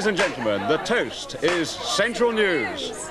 Ladies and gentlemen. The toast is Central News.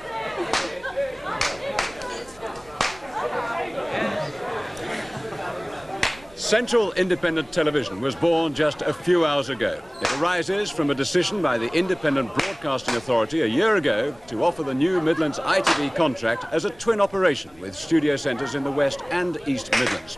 Central Independent Television was born just a few hours ago. It arises from a decision by the Independent Broadcasting Authority a year ago to offer the new Midlands ITV contract as a twin operation with studio centres in the West and East Midlands.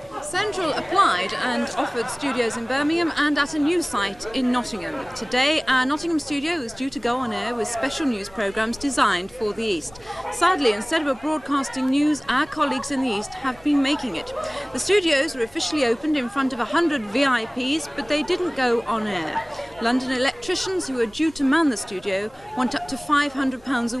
Central applied and offered studios in Birmingham and at a new site in Nottingham. Today, our Nottingham studio is due to go on air with special news programmes designed for the East. Sadly, instead of a broadcasting news, our colleagues in the East have been making it. The studios were officially opened in front of 100 VIPs, but they didn't go on air. London electricians who are due to man the studio want up to £500 a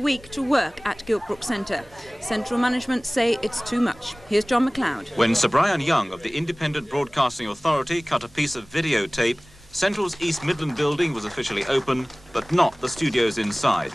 week to work at Giltbrook Centre. Central management say it's too much. Here's John McLeod. When Sir Brian Young of the Independent Broadcasting Authority cut a piece of videotape, Central's East Midland building was officially open, but not the studios inside.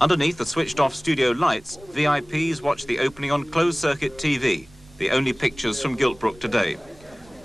Underneath the switched-off studio lights, VIPs watched the opening on closed-circuit TV, the only pictures from Giltbrook today.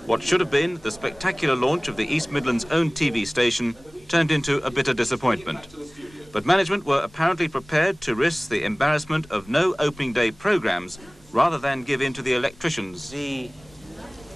What should have been the spectacular launch of the East Midlands' own TV station turned into a bitter disappointment. But management were apparently prepared to risk the embarrassment of no opening day programmes rather than give in to the electricians. The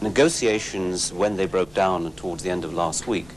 negotiations, when they broke down towards the end of last week,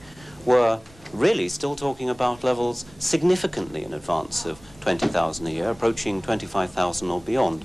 were really still talking about levels significantly in advance of 20,000 a year, approaching 25,000 or beyond.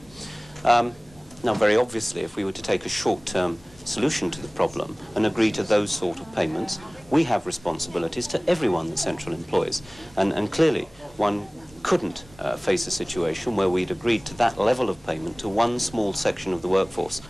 Um, now, very obviously, if we were to take a short-term solution to the problem and agree to those sort of payments, we have responsibilities to everyone that Central employs. And, and clearly, one couldn't uh, face a situation where we'd agreed to that level of payment to one small section of the workforce.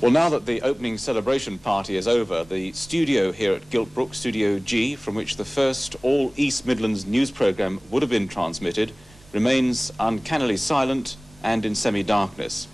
Well, now that the opening celebration party is over, the studio here at Giltbrook, Studio G, from which the first all East Midlands news programme would have been transmitted, remains uncannily silent and in semi-darkness.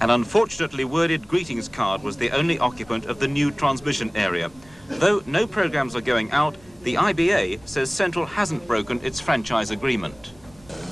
An unfortunately worded greetings card was the only occupant of the new transmission area. Though no programmes are going out, the IBA says Central hasn't broken its franchise agreement.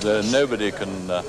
Uh, nobody can uh,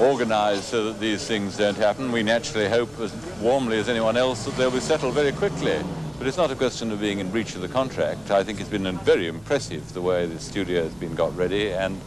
organise so that these things don't happen. We naturally hope as warmly as anyone else that they'll be settled very quickly. But it's not a question of being in breach of the contract. I think it's been very impressive the way the studio has been got ready and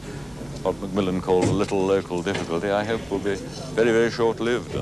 what Macmillan called a little local difficulty, I hope will be very, very short-lived.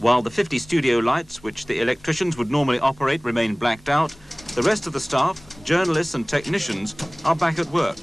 While the 50 studio lights, which the electricians would normally operate, remain blacked out, the rest of the staff, journalists and technicians are back at work,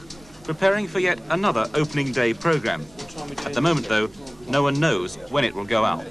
preparing for yet another opening day programme. At the moment, though, no one knows when it will go out.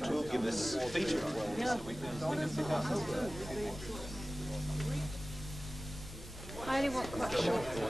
I only want quite short.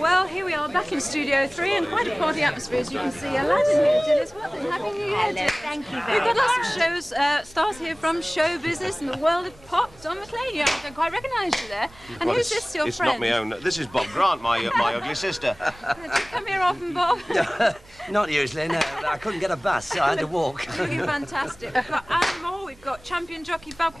Well, here we are back in Studio 3 and quite a party atmosphere as you can see. Aladdin here, Dilys Watling. Happy New Year. Hello, thank you very We've got lots of shows, uh, stars here from show business and the world of pop. Don Maclean, yeah, I don't quite recognise you there. And Well, who's this, your it's friend? not my own. This is Bob Grant, my uh, my ugly sister. Do you come here often, Bob? Not usually, no. I couldn't get a bus, so I had to walk. You're fantastic. We've got Alan Moore, we've got champion jockey Bob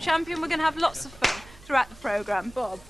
Champion. We're going to have lots of fun throughout the programme. Bob.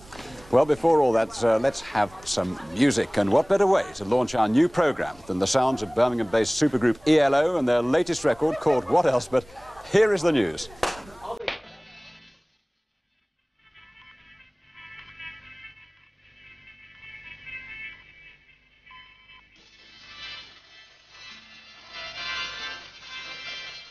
Well, before all that, uh, let's have some music. And what better way to launch our new programme than the sounds of Birmingham-based supergroup ELO and their latest record called What Else But Here is the News.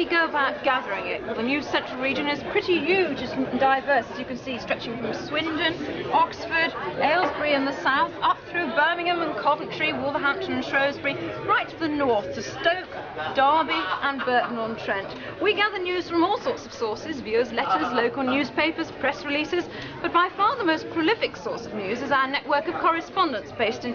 We go about gathering it? Well, the New Central region is pretty huge and diverse, as you can see, stretching from Swindon, Oxford, Aylesbury in the south, up through Birmingham and Coventry, Wolverhampton and Shrewsbury, right to the north to Stoke, Derby and Burton-on-Trent. We gather news from all sorts of sources, viewers, letters, local newspapers, press releases, but by far the most prolific source of news is our network of correspondents based in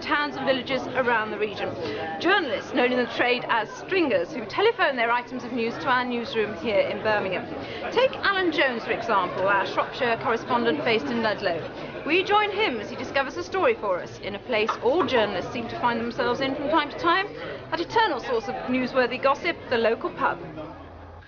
towns and villages around the region. Journalists known in the trade as stringers who telephone their items of news to our newsroom here in Birmingham. Take Alan Jones, for example, our Shropshire correspondent based in Ludlow. We join him as he discovers a story for us in a place all journalists seem to find themselves in from time to time, that eternal source of newsworthy gossip, the local pub.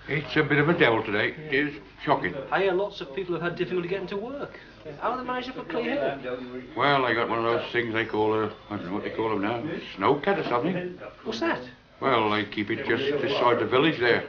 It's a bit of a devil today. It is shocking. I hear lots of people have had difficulty getting to work. How are they managing for Clee Hill? Well, I got one of those things they call a, I don't know what they call them now, snowcat or something. What's that? Well, they keep it just this beside the village there.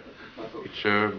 It's, uh,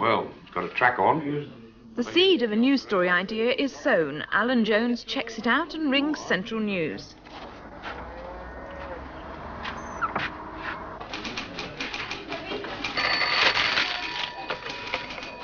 well, it's got a track on. The seed of a news story idea is sown. Alan Jones checks it out and rings Central News.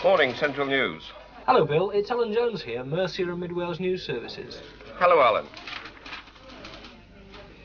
Morning, Central News. Hello, Bill. It's Alan Jones here, Mercia and Mid Wales News Services. Hello, Alan.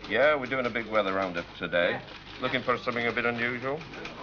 Yeah, we're doing a big weather roundup today. Looking for something a bit unusual?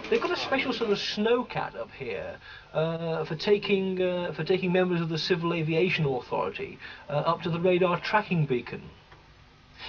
They've got a special sort of snowcat up here uh, for taking uh, for taking members of the Civil Aviation Authority uh, up to the radar tracking beacon.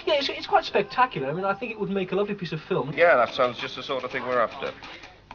Yeah, it's, it's quite spectacular. I mean, I think it would make a lovely piece of film. Yeah, that sounds just the sort of thing we're after.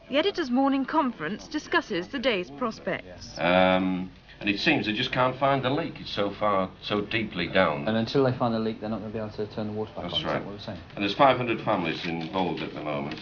The editors' morning conference discusses the day's prospects. Um, and it seems they just can't find the leak. It's so far, so deeply down. And until they find the leak, they're not going to be able to turn the water back That's on. Is right. that what we're saying? And there's 500 families involved at the moment.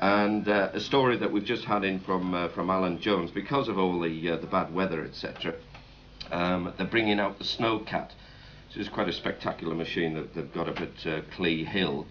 And uh, a story that we've just had in from uh, from Alan Jones, because of all the uh, the bad weather, etc. Um, they're bringing out the Snowcat. This is quite a spectacular machine that they've got up at uh, Clee Hill.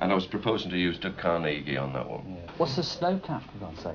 And I was proposing to use Doug Carnegie on that one. What's the snowcat, for God's sake?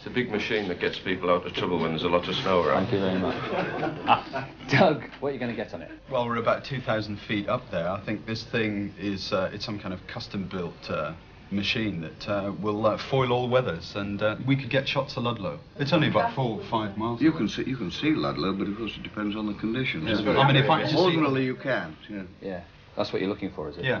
It's a big machine that gets people out of trouble when there's a lot of snow around. Thank you very much. Doug, what are you going to get on it? Well, we're about 2,000 feet up there. I think this thing is uh, it's some kind of custom-built uh, machine that uh, will uh, foil all weathers, and uh, we could get shots of Ludlow. It's only about four or five miles. You can see you can see Ludlow, but of course it depends on the conditions. Yeah. I mean, if I- ordinarily you can't. Yeah. Yeah, that's what you're looking for, is it? Yeah.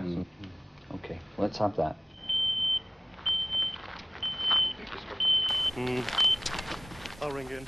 Mm. Okay, let's have that. Mm. I'll ring in.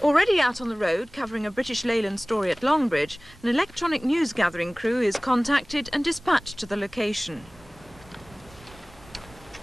Already out on the road, covering a British Leyland story at Longbridge, an electronic news gathering crew is contacted and dispatched to the location.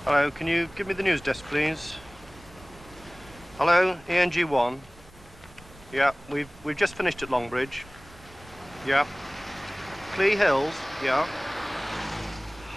Hello, can you give me the news desk, please? Hello, ENG1. Yeah, we've we've just finished at Longbridge. Yeah. Clee Hills. Yeah.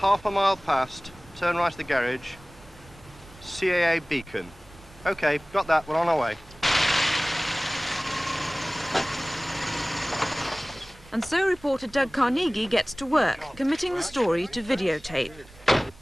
Half a mile past. Turn right to the garage. CAA Beacon. Okay, got that. We're on our way. And so reporter Doug Carnegie gets to work, committing the story to videotape.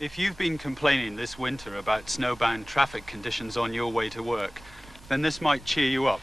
If you've been complaining this winter about snowbound traffic conditions on your way to work, then this might cheer you up.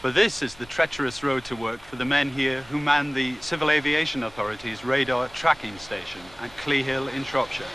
For this is the treacherous road to work for the men here who man the Civil Aviation Authority's radar tracking station at Clee Hill in Shropshire.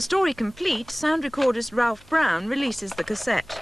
The story complete, sound recordist Ralph Brown releases the cassette.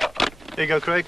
Here you go, Craig.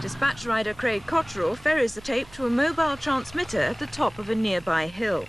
Dispatch rider Craig Cotterill ferries the tape to a mobile transmitter at the top of a nearby hill.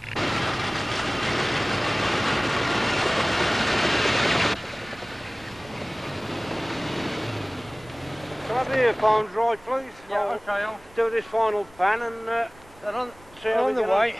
Can I have the earphones right, please? Yeah, okay. I'll do this final pan and uh, on, see how on we the get way.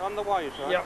On the way, sir. Yeah.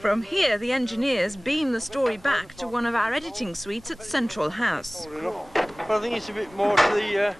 From here, the engineers beam the story back to one of our editing suites at Central House. But I think it's a bit more to the uh,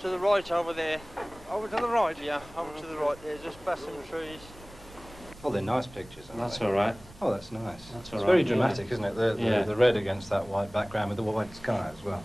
to the right over there. Over to the right? Yeah, over to the right there, just past some trees. Oh, they're nice pictures. aren't That's they? all right. Oh, that's nice. That's it's all very right, yeah. dramatic, isn't it? The, the, Yeah. the red against that white background with the white sky as well.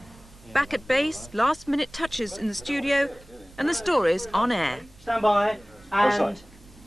Back at base, last minute touches in the studio, and the stories on air. Stand by Oh, and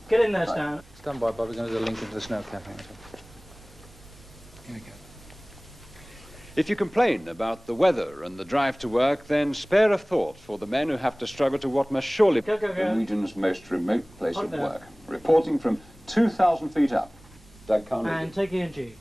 get in there, Stan. Stand by, Bob. We're going to do a link into the snow capping. Here we go. If you complain about the weather and the drive to work, then spare a thought for the men who have to struggle to what must surely be the region's most remote place of work. Reporting from 2,000 feet up, Doug Carnegie. And take E and G.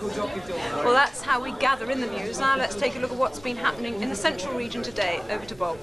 Well, that's how we gather in the news. Now let's take a look at what's been happening in the central region today. Over to Bob.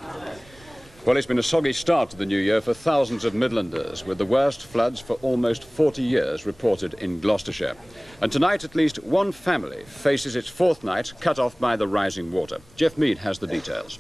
Well, it's been a soggy start to the new year for thousands of Midlanders, with the worst floods for almost 40 years reported in Gloucestershire. And tonight, at least one family faces its fourth night cut off by the rising water. Jeff Mead has the details.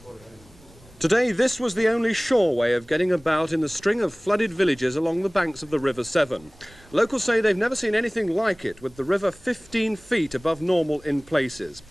Today, this was the only sure way of getting about in the string of flooded villages along the banks of the River Severn. Locals say they've never seen anything like it, with the river 15 feet above normal in places.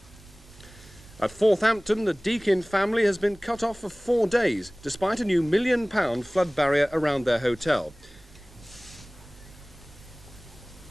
At Forthampton, the Deakin family has been cut off for four days, despite a new million pound flood barrier around their hotel.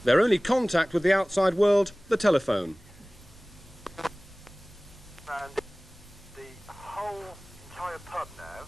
Their only contact with the outside world, the telephone. and the whole entire pub now,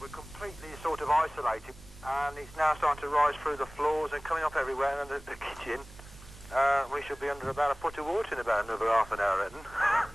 we're completely sort of isolated, and it's now starting to rise through the floors and coming up everywhere, and the, the kitchen, uh, we should be under about a foot of water in about another half an hour, Edden.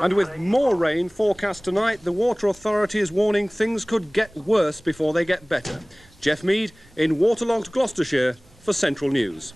And with more rain forecast tonight, the Water Authority is warning things could get worse before they get better. Jeff Mead in waterlogged Gloucestershire for Central News.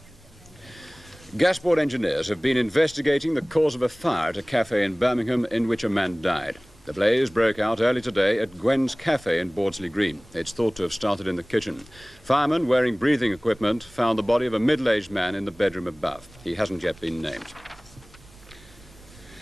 Gas board engineers have been investigating the cause of a fire at a cafe in Birmingham in which a man died. The blaze broke out early today at Gwen's Cafe in Bordesley Green. It's thought to have started in the kitchen. Firemen wearing breathing equipment found the body of a middle-aged man in the bedroom above. He hasn't yet been named.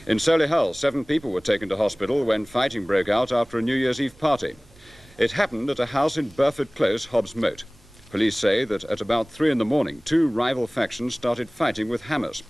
In Solihull, seven people were taken to hospital when fighting broke out after a New Year's Eve party. It happened at a house in Burford Close, Hobbs Moat. Police say that at about three in the morning, two rival factions started fighting with hammers.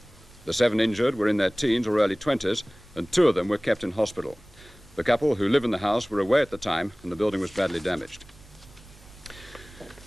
The seven injured were in their teens or early 20s, and two of them were kept in hospital. The couple who live in the house were away at the time, and the building was badly damaged.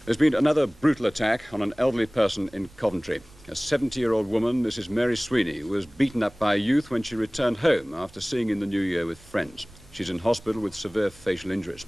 There's been another brutal attack on an elderly person in Coventry. A 70 year old woman, Mrs. Mary Sweeney, was beaten up by a youth when she returned home after seeing in the new year with friends. She's in hospital with severe facial injuries.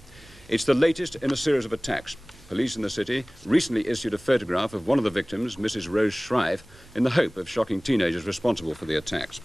It's the latest in a series of attacks. Police in the city recently issued a photograph of one of the victims, Mrs. Rose Shrive, in the hope of shocking teenagers responsible for the attacks.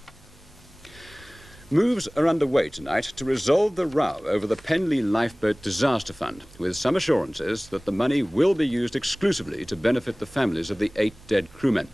Moves are underway tonight to resolve the row over the Penlee Lifeboat Disaster Fund, with some assurances that the money will be used exclusively to benefit the families of the eight dead crewmen.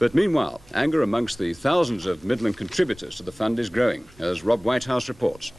But meanwhile, anger amongst the thousands of Midland contributors to the fund is growing, as Rob Whitehouse reports.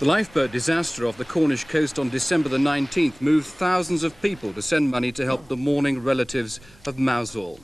The lifeboat disaster off the Cornish coast on December the 19th moved thousands of people to send money to help the mourning relatives of Mousehole.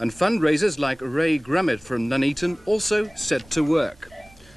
And fundraisers like Ray Grammett from Nuneaton also set to work.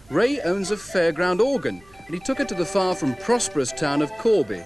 Ray owns a fairground organ, and he took it to the far from prosperous town of Corby.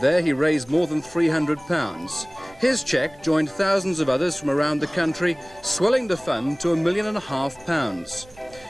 There he raised more than £300. His cheque joined thousands of others from around the country, swelling the fund to a million and a half pounds.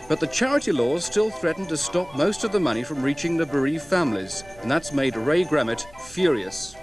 But the charity laws still threaten to stop most of the money from reaching the bereaved families, and that's made Ray Grammett furious.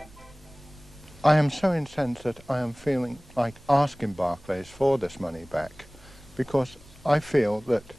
I am so incensed that I am feeling like asking Barclays for this money back because I feel that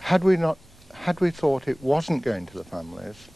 had we not had we thought it wasn't going to the families,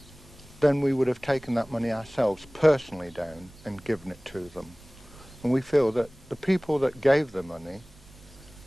then we would have taken that money ourselves personally down and given it to them. And we feel that the people that gave the money,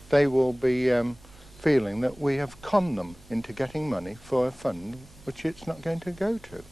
they will be um, feeling that we have conned them into getting money for a fund which it's not going to go to.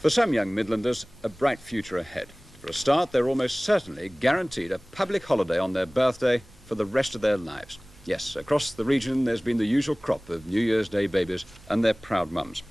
For some young Midlanders, a bright future ahead. For a start, they're almost certainly guaranteed a public holiday on their birthday for the rest of their lives. Yes, across the region there's been the usual crop of New Year's Day babies and their proud mums.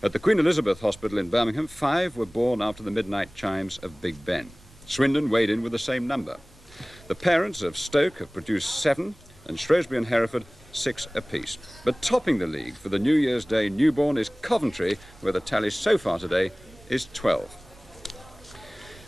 At the Queen Elizabeth Hospital in Birmingham, five were born after the midnight chimes of Big Ben. Swindon weighed in with the same number. The parents of Stoke have produced seven, and Shrewsbury and Hereford six apiece. But topping the league for the New Year's Day newborn is Coventry, where the tally so far today is 12.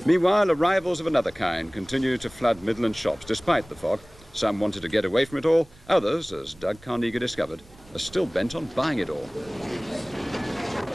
Meanwhile, arrivals of another kind continue to flood Midland shops despite the fog. Some wanted to get away from it all, others, as Doug Carnegie discovered, are still bent on buying it all.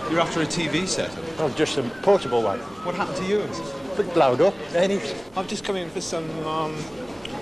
You're after a TV set? Oh, just a portable one. What happened to yours? It blowed up, and it's... I've just come in for some um,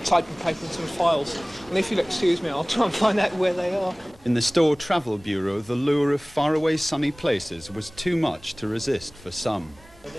typing paper and some files. And if you'll excuse me, I'll try and find out where they are. In the store travel bureau, the lure of faraway sunny places was too much to resist for some.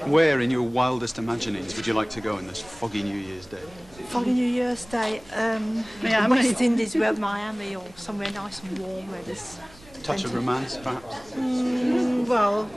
Where in your wildest imaginings would you like to go on this foggy New Year's Day? Foggy New Year's Day, um, Miami. West Indies, well, Miami, or somewhere nice and warm where there's Touch of romance, perhaps? Mm, well,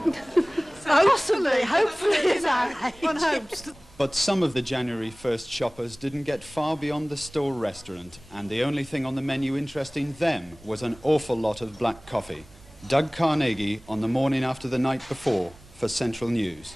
hopefully, hopefully it's our age. One hopes. But some of the January 1st shoppers didn't get far beyond the store restaurant, and the only thing on the menu interesting them was an awful lot of black coffee. Doug Carnegie on the morning after the night before for Central News.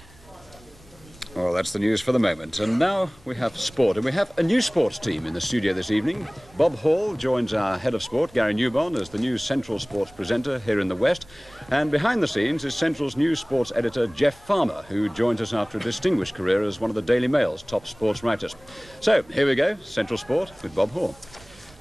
Well, that's the news for the moment. And now we have sport. And we have a new sports team in the studio this evening. Bob Hall joins our head of sport, Gary Newbon, as the new Central sports presenter here in the West. And behind the scenes is Central's new sports editor, Jeff Farmer, who joins us after a distinguished career as one of the Daily Mail's top sports writers. So, here we go, Central Sport with Bob Hall.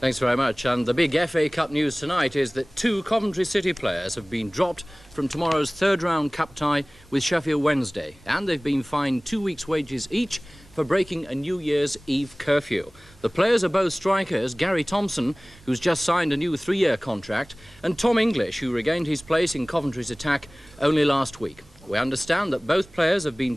Thanks very much. And the big FA Cup news tonight is that two Coventry City players have been dropped from tomorrow's third round cup tie with Sheffield Wednesday, and they've been fined two weeks' wages each for breaking a New Year's Eve curfew. The players are both strikers Gary Thompson, who's just signed a new three year contract, and Tom English, who regained his place in Coventry's attack only last week. We understand that both players have been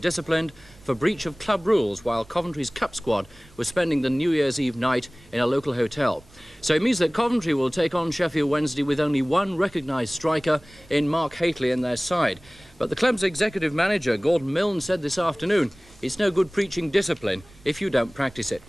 disciplined for breach of club rules while Coventry's cup squad was spending the New Year's Eve night in a local hotel. So it means that Coventry will take on Sheffield Wednesday with only one recognised striker in Mark Hateley in their side. But the club's executive manager, Gordon Milne, said this afternoon, it's no good preaching discipline if you don't practice it.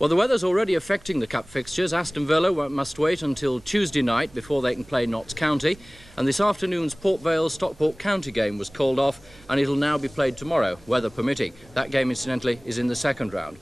Well, the weather's already affecting the cup fixtures. Aston Villa must wait until Tuesday night before they can play Notts County. And this afternoon's Port Vale Stockport County game was called off and it'll now be played tomorrow, weather permitting. That game, incidentally, is in the second round.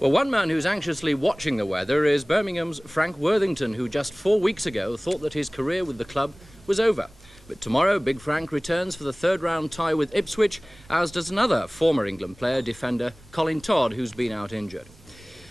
Well, one man who's anxiously watching the weather is Birmingham's Frank Worthington, who just four weeks ago thought that his career with the club was over. But tomorrow, Big Frank returns for the third round tie with Ipswich, as does another former England player, defender Colin Todd, who's been out injured.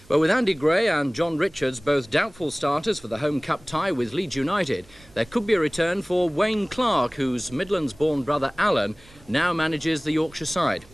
Well, with Andy Gray and John Richards both doubtful starters for the home cup tie with Leeds United, there could be a return for Wayne Clarke, whose Midlands-born brother Allan now manages the Yorkshire side.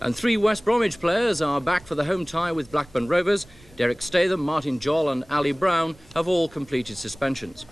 And three West Bromwich players are back for the home tie with Blackburn Rovers. Derek Statham, Martin Jol and Ally Brown have all completed suspensions.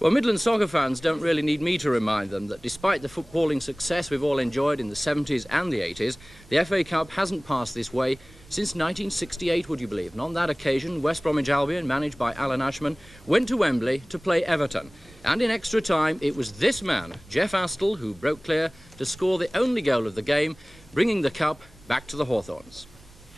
Well, Midland soccer fans don't really need me to remind them that despite the footballing success we've all enjoyed in the 70s and the 80s, the FA Cup hasn't passed this way since 1968, would you believe? And on that occasion, West Bromwich Albion, managed by Alan Ashman, went to Wembley to play Everton. And in extra time, it was this man, Jeff Astle, who broke clear to score the only goal of the game, bringing the cup back to the Hawthorns.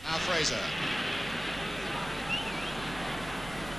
Now Fraser.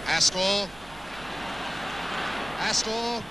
Astle. Astle.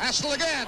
Astle again.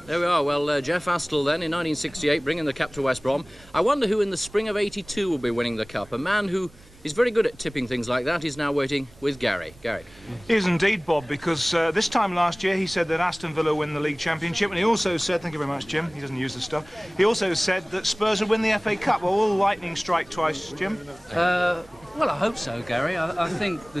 There we are. Well, uh, Jeff Astle then in 1968 bringing the cup to West Brom. I wonder who in the spring of 82 will be winning the cup. A man who is very good at tipping things like that is now waiting with Gary. Gary. He is indeed, Bob, because uh, this time last year he said that Aston Villa win the league championship, and he also said, thank you very much, Jim, he doesn't use this stuff, he also said that Spurs would win the FA Cup. Well, will lightning strike twice, Jim? Uh, well, I hope so, Gary. I, I, think the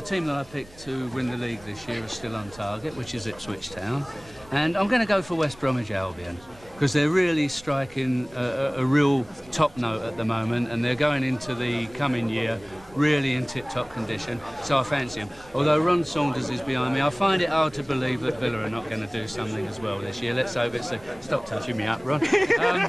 team that I picked to win the league this year is still on target, which is Ipswich Town. And I'm going to go for West Bromwich Albion because they're really striking a, a, a, real top note at the moment and they're going into the coming year really in tip-top condition, so I fancy him. Although Ron Saunders is behind me, I find it hard to believe that Villa are not going to do something as well this year. Let's hope it's a... Stop touching me up, Ron. Um,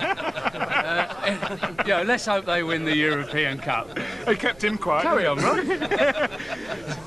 uh, you know, let's hope they win the European Cup. They kept him quiet. Carry on, Ron.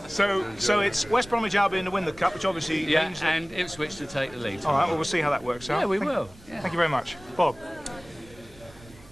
so, so it's West Bromwich Albion to win the cup, which obviously yeah, means... and Ipswich to take the lead. All right, well, we'll see how that works out. Yeah, we thank, will. Yeah. Thank you very much. Bob.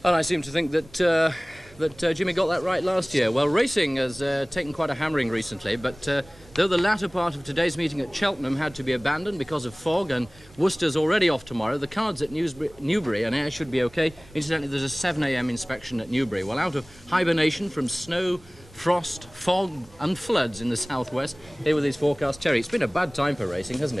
And I seem to think that... Uh, that uh, Jimmy got that right last year. Well, racing has uh, taken quite a hammering recently, but uh, though the latter part of today's meeting at Cheltenham had to be abandoned because of fog and Worcester's already off tomorrow, the cards at Newsbury, Newbury and Ayr should be okay. Incidentally, there's a 7am inspection at Newbury. Well, out of hibernation from snow frost, fog, and floods in the southwest. Here with his forecast, Terry. It's been a bad time for racing, hasn't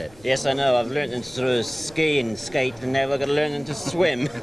it? Yes, I know. I've learned them to ski and skate, and now I've got to learn them to swim.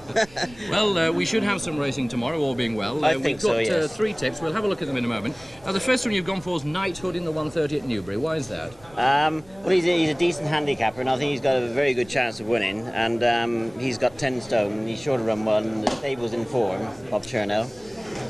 Well, uh, we should have some racing tomorrow, all being well. I Uh, think We've so, got uh, yes. three tips. We'll have a look at them in a moment. Now, the first one you've gone for is Knighthood in the 130 at Newbury. Why is that? Um, well, he's a, he's a decent handicapper, and I think he's got a very good chance of winning. And um, he's got 10 stone, he's sure to run well, and the stable's in form of Churnell.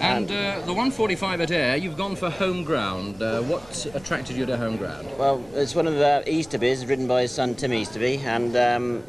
And uh, the 145 at Ayr, you've gone for home ground. Uh, what attracted you to home ground? Well, it's one of uh, Easterby's, ridden by his son Tim Easterby, and um,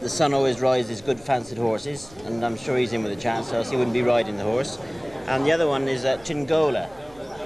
the sun always rides his good fancied horses, and I'm sure he's in with a chance, else he wouldn't be riding the horse. And the other one is uh, Chingola,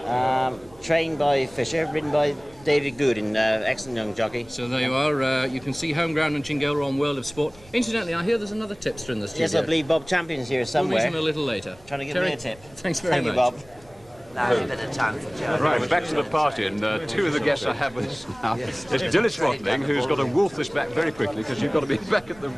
um, trained by Fisher, ridden by David Goulding, uh, excellent young jockey. So there you are. Uh, you can see home ground and Chingola on World of Sport. Incidentally, I hear there's another tipster in the studio. Yes, I believe Bob Champion's here somewhere. We'll somewhere. meet him a little later. Trying to give Terry, me a tip. Thanks very Thank much. you, Bob. Now's a bit of time. Right, we're back to the party, and uh, two of the guests I have with us now. There's Dilys Watling, who's got to wolf this back very quickly because you've got to be back at the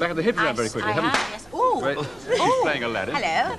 back at the Hippodrome very quickly. I haven't have, yes. Ooh. Right. She's Ooh. playing Aladdin. Hello.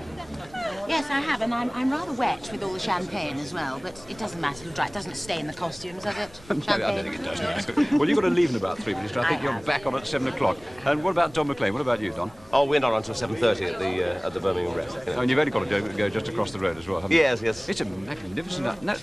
Yes, I have, and I'm, I'm rather wet with all the champagne as well, but it doesn't matter. It'll dry. It doesn't stay in the costumes, does it? No, I don't think it does. no. well, you've got to leave in about three minutes. but I think I you're have. back on at seven o'clock. And what about Don Maclean? What about you, Don? Oh, we're not on until 7.30 at the uh, at the Birmingham Rep. you know. Oh, and you've only got to go, go just across the road as well, haven't Yes, you? yes. Yes. It's a magnificent... No,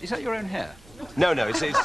is that your own hair? No, no, it's, it's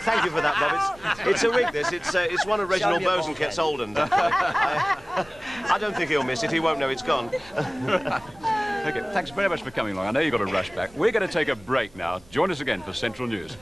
thank you for that, Bob. It's, it's a wig. This, it's uh, it's one of Reginald Show Bosanquet's old and uh, I, I don't think he'll miss it. He won't know it's gone. Okay, thanks very much for coming along. I know you've got to rush back. We're going to take a break now. Join us again for Central News.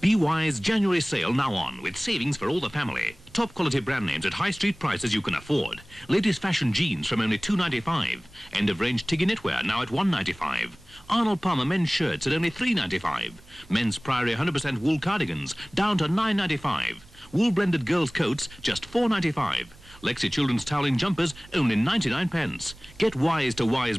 BY's January sale now on with savings for all the family. Top quality brand names at high street prices you can afford. Latest fashion jeans from only $2.95. End of range Tiggy knitwear now at $1.95. Arnold Palmer men's shirts at only $3.95. Men's Priory 100% wool cardigans down to $9.95. Wool blended girls coats just $4.95. Lexi children's toweling jumpers only 99 pence. Get wise to wise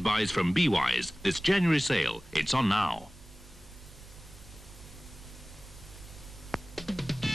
buys from Be Wise this January sale. It's on now.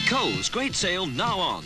Coles great sale now on.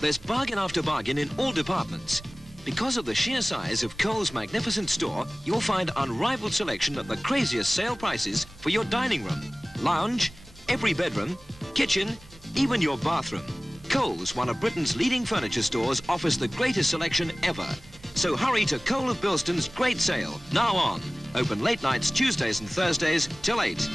There's bargain after bargain in all departments. Because of the sheer size of Coles' magnificent store, you'll find unrivaled selection at the craziest sale prices for your dining room, lounge, every bedroom, kitchen, even your bathroom. Coles, one of Britain's leading furniture stores, offers the greatest selection ever. So hurry to Cole of Bilston's great sale, now on. Open late nights Tuesdays and Thursdays till 8.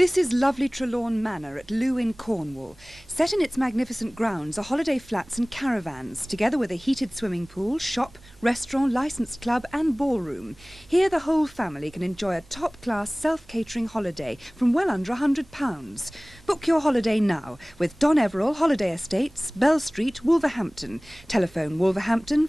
This is lovely Trelawne Manor at Looe in Cornwall. Set in its magnificent grounds are holiday flats and caravans, together with a heated swimming pool, shop, restaurant, licensed club and ballroom. Here the whole family can enjoy a top-class self-catering holiday from well under £100. Book your holiday now with Don Everall Holiday Estates, Bell Street, Wolverhampton. Telephone Wolverhampton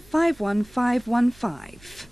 51515.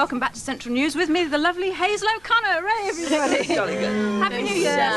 Welcome back to Central News with me, the lovely Hazel O'Connor. Hooray, everybody! Happy New Year!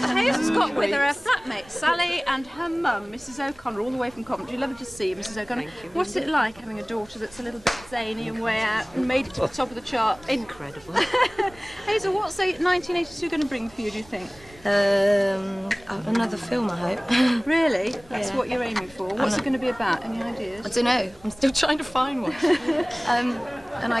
Hazel's got with her her flatmate Sally and her mum, Mrs O'Connor, all the way from Coventry. Lovely to see you, Mrs O'Connor. What's it like having a daughter that's a little bit zany and way out and made it to the top of the chart? Incredible. Hazel, what's 1982 going to bring for you, do you think? Um, another film, I hope. Really? That's Yeah. what you're aiming for. What's it going to be about? Any ideas? I don't know. I'm still trying to find one. um, and I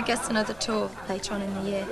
guess another tour later on in the year.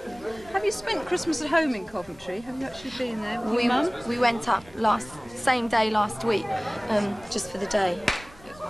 Have you spent Christmas at home in Coventry? Have you actually been there with We, mum? we went up last same day last week, um, just for the day.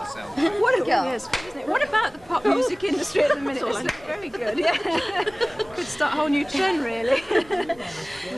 What a girl! Yes, isn't it? What about the pop music industry at the minute? That's all I Isn't it very good? Yeah, could start a whole new trend, really.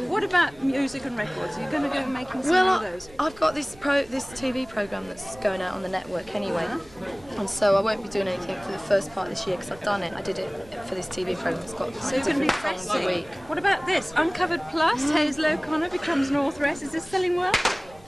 what about music and records? Are you going to go making some Well, of I- those? I've got this pro this TV program that's going out on the network anyway, uh-huh. and so I won't be doing anything for the first part of this year because I've done it. I did it for this TV program. It's got So you're going to be songs a week. What about this? Uncovered Plus, mm. Hazel O'Connor becomes an authoress. Is this selling well?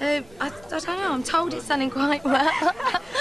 Uh, I, I don't know. I'm told it's selling quite well.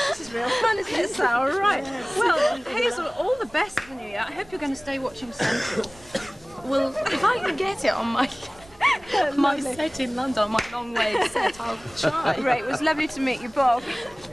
this is real fun, isn't it? So, all right. Well, Hazel, all the best for the new year. I hope you're going to stay watching Central. well, if I can get it on my my set in London, my long way set, I'll try. Great, it was lovely to meet you, Bob.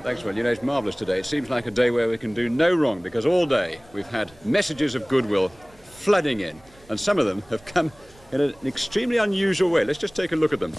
Thanks, Will. You know, it's marvellous today. It seems like a day where we can do no wrong because all day we've had messages of goodwill flooding in, and some of them have come in an extremely unusual way. Let's just take a look at them.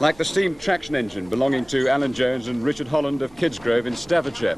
Like the steam traction engine belonging to Alan Jones and Richard Holland of Kidsgrove in Staffordshire.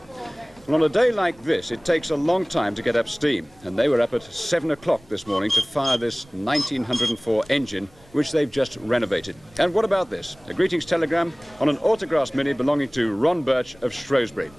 And on a day like this, it takes a long time to get up steam, and they were up at 7 o'clock this morning to fire this 1904 engine, which they've just renovated. And what about this? A greetings telegram on an autograph mini belonging to Ron Birch of Shrewsbury.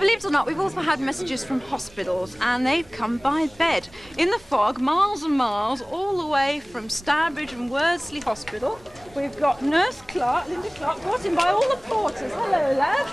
Well, believe it or not, we've also had messages from hospitals, and they've come by bed in the fog, miles and miles, all the way from Stourbridge and Wordsley Hospital. We've got Nurse Clark, Linda Clark, brought in by all the porters. Hello, lads.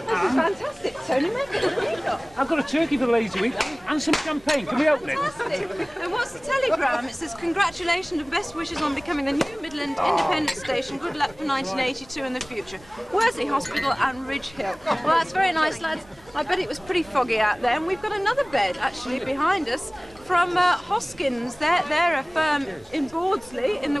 This is ah. fantastic. Tony Mackett, what have you got? I've got a turkey for the ladies to eat and, some champagne. Can we open it? Fantastic. And what's the telegram? It says, congratulations and best wishes on becoming the new Midland ah. Independent Station. Good luck for 1982 and the future. Wordsley Hospital and Ridge Hill. Well, that's very nice, lads. I bet it was pretty foggy out there. And we've got another bed, actually, behind us from uh, Hoskins. They're, they're a firm in Bordesley in the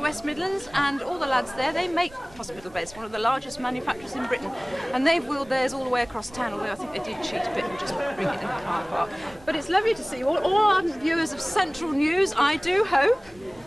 West Midlands, and all the lads there, they make hospital beds, one of the largest manufacturers in Britain. And they've wheeled theirs all the way across town, although I think they did cheat a bit and just bring it in the car park. But it's lovely to see you all, all ardent viewers of Central News, I do hope.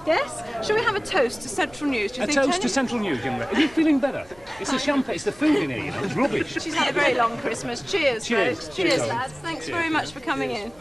Yes? Shall we have a toast to Central News? Do you A think, toast Tony? to Central News, Jim. Are you feeling better? It's the champagne, it's the food in here, you know. It's rubbish. She's had a very long Christmas. Cheers, Cheers. Folks. Cheers, Cheers, lads. Thanks Cheers. very much for coming in.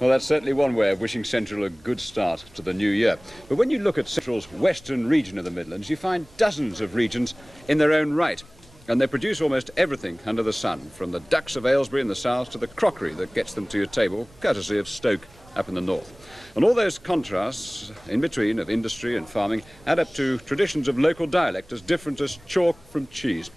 Well, that's certainly one way of wishing Central a good start to the new year. But when you look at Central's western region of the Midlands, you find dozens of regions in their own right. And they produce almost everything under the sun, from the ducks of Aylesbury in the south to the crockery that gets them to your table, courtesy of Stoke up in the north. And all those contrasts in between of industry and farming add up to traditions of local dialect as different as chalk from cheese.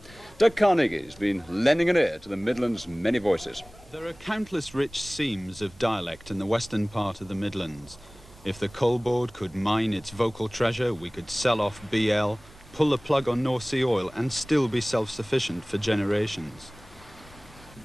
Doug Carnegie's been lending an ear to the Midlands' many voices. There are countless rich seams of dialect in the western part of the Midlands. If the coal board could mine its vocal treasure, we could sell off BL, pull the plug on North Sea oil, and still be self-sufficient for generations.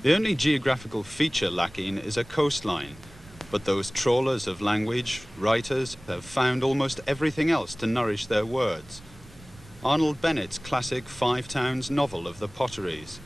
The only geographical feature lacking is a coastline, but those trawlers of language, writers, have found almost everything else to nourish their words. Arnold Bennett's classic Five Towns novel of the potteries,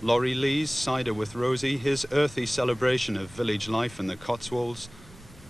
Laurie Lee's Cider with Rosie, his earthy celebration of village life in the Cotswolds.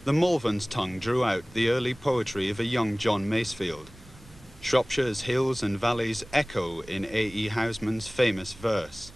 The Malvern's tongue drew out the early poetry of a young John Masefield. Shropshire's hills and valleys echo in A.E. Housman's famous verse.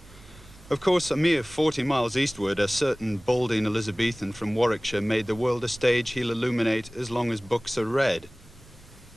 Of course, a mere 40 miles eastward, a certain balding Elizabethan from Warwickshire made the world a stage he'll illuminate as long as books are read.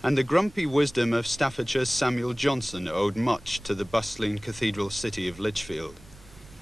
And the grumpy wisdom of Staffordshire's Samuel Johnson owed much to the bustling cathedral city of Lichfield.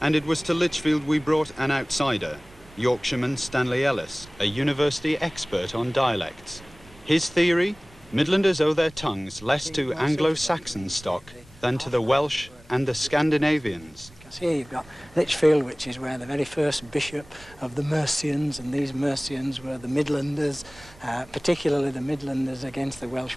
And it was to Lichfield we brought an outsider, Yorkshireman Stanley Ellis, a university expert on dialects. His theory? Midlanders owe their tongues less to Anglo-Saxon stock than to the Welsh and the Scandinavians. Here you've got Lichfield, which is where the very first bishop of the Mercians, and these Mercians were the Midlanders, uh, particularly the Midlanders against the Welsh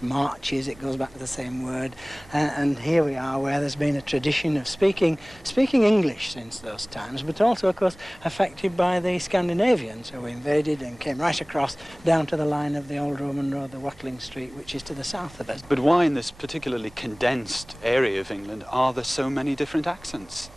Marches. It goes back to the same word. Uh, and here we are, where there's been a tradition of speaking speaking English since those times, but also, of course, affected by the Scandinavians who invaded and came right across down to the line of the old Roman road, the Watling Street, which is to the south of us. But why in this particularly condensed area of England are there so many different accents?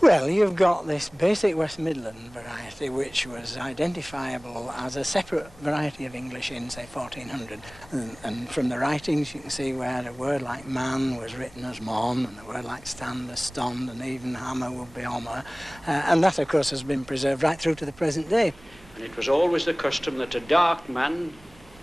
Well, you've got this basic West Midland variety, which was identifiable as a separate variety of English in, say, 1400. And, and from the writings, you can see where a word like man was written as mon, and a word like stand as stond, and even hammer would be homer. Uh, and that, of course, has been preserved right through to the present day. And it was always the custom that a dark man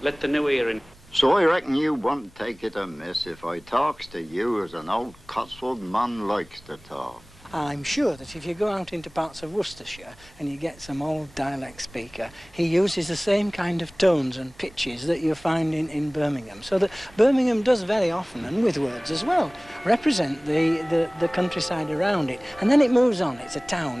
let the new ear in. So I reckon you won't take it amiss if I talks to you as an old Cotswold man likes to talk. I'm sure that if you go out into parts of Worcestershire and you get some old dialect speaker, he uses the same kind of tones and pitches that you find in, in Birmingham. So that Birmingham does very often, and with words as well, represent the, the, the countryside around it. And then it moves on. It's a town.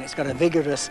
It's got a vigorous,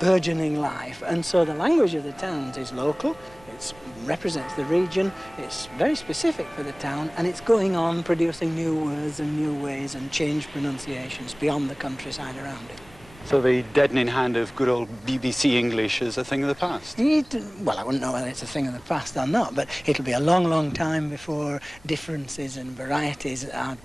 burgeoning life. And so the language of the towns is local. It represents the region. It's very specific for the town, and it's going on producing new words and new ways and changed pronunciations beyond the countryside around it. So the deadening hand of good old BBC English is a thing of the past? It, well, I wouldn't know whether it's a thing of the past or not, but it'll be a long, long time before differences and varieties are,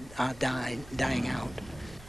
are die, dying out.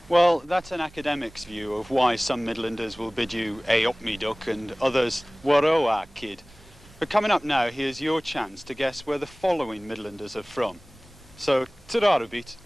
Well, that's an academic's view of why some Midlanders will bid you a up me duck and others waro ah kid. But coming up now, here's your chance to guess where the following Midlanders are from. So, ta beat.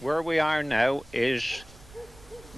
Where we are now is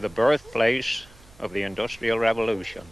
the birthplace of the Industrial Revolution.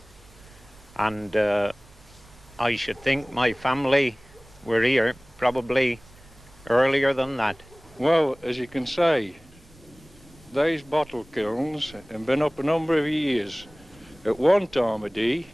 And uh, I should think my family were here probably earlier than that. Well, as you can say, these bottle kilns have been up a number of years. At one time of day,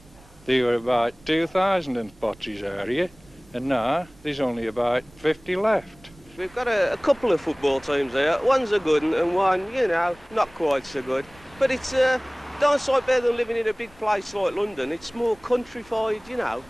there were about 2,000 in Potteries area, and now there's only about 50 left. We've got a, a couple of football teams here. One's a good one, and one, you know, not quite so good. But it's uh, darn sight better than living in a big place like London. It's more countrified, you know.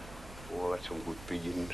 Oh, that's some good pigeons.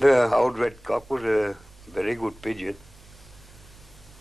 The old red cock was a very good pigeon.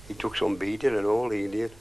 He took some beating and all, he did.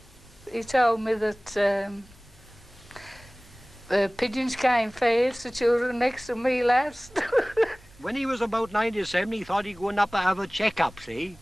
He told me that um, the pigeons came first, the children next to me last. when he was about 97, he thought he'd go and up and have a check-up, see?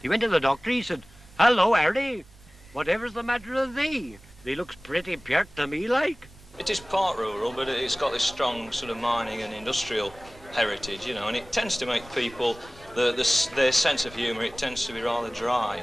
He went to the doctor, he said, Hello, Harry. Whatever's the matter with thee? Thee looks pretty pert to me, like. It is part rural, but it's got this strong sort of mining and industrial heritage, you know, and it tends to make people, the, the, their sense of humour, it tends to be rather dry.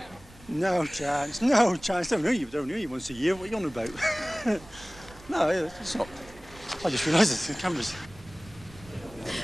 No chance, no chance. Don't know you, don't know you once a year. What are you on about? no, it's not. I just realised it's the cameras.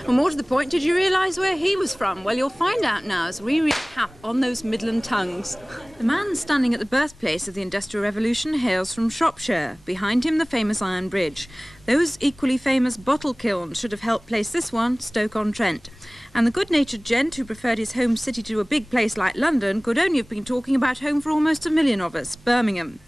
And more to the point, did you realise where he was from? Well, you'll find out now as we recap on those Midland tongues. The man standing at the birthplace of the Industrial Revolution hails from Shropshire. Behind him, the famous Iron Bridge. Those equally famous bottle kilns should have helped place this one, Stoke-on-Trent. And the good-natured gent who preferred his home city to a big place like London could only have been talking about home for almost a million of us, Birmingham.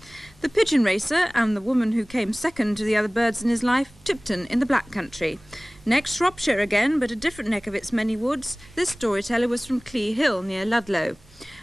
The pigeon racer and the woman who came second to the other birds in his life, Tipton in the Black Country. Next, Shropshire again, but a different neck of its many woods. This storyteller was from Clee Hill near Ludlow.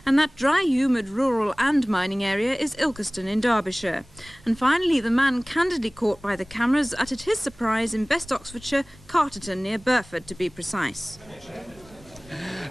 And that dry, humid, rural and mining area is Ilkeston in Derbyshire. And finally, the man candidly caught by the cameras uttered his surprise in Best Oxfordshire, Carterton near Burford to be precise.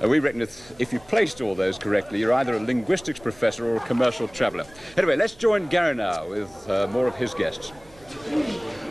Uh, we reckon if, if you placed all those correctly, you're either a linguistics professor or a commercial traveller. Anyway, let's join Gary now with uh, more of his guests.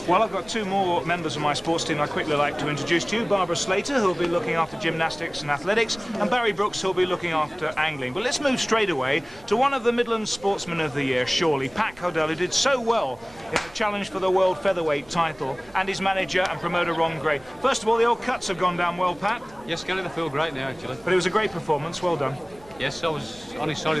Well, I've got two more members of my sports team I'd quickly like to introduce to you. Barbara Slater, who'll be looking after gymnastics and athletics, and Barry Brooks, who'll be looking after angling. But let's move straight away to one of the Midland Sportsmen of the Year, surely, Pat Cowdell, who did so well in the challenge for the World Featherweight title, and his manager and promoter, Ron Gray. First of all, the old cuts have gone down well, Pat. Yes, Gary, they feel great now, actually. But it was a great performance, well done. Yes, I was only sorry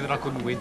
that I couldn't win.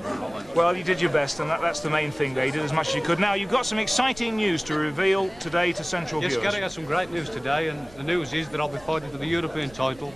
Well, you did your best, and that, that's the main thing. There, you did as much as you could. Now, you've got some exciting news to reveal today to Central yes, viewers. Yes, Gary, got some great news today, and the news is that I'll be fighting for the European title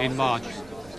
in March.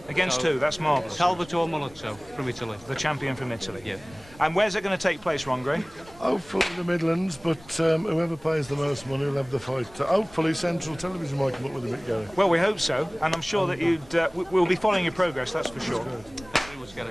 Against so, who? That's marvellous. Salvatore Melluzzo from Italy. The champion from Italy. Yeah. And where's it going to take place, Ron Gray? Hopefully the Midlands, but um, whoever pays the most money will have the fight. Hopefully Central Television might come up with a bit, Gary. Well, we hope so, and I'm sure that you'd uh, we'll be following your progress. That's for sure.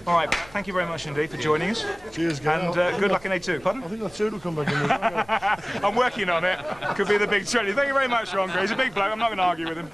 All right, thank you very much indeed for joining us. Cheers, Gary. And uh, good luck in A2. Pardon? I think A2 will come back in. I'm working on it. Could be the big training. Thank you very much, Ron Gray. He's a big bloke. I'm not going to argue with him.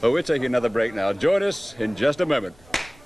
well, we're taking another break now. Join us in just a moment.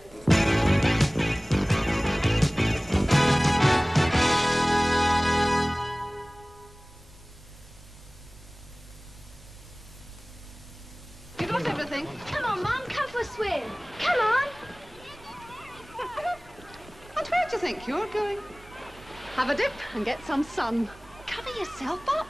sun. Cover yourself up.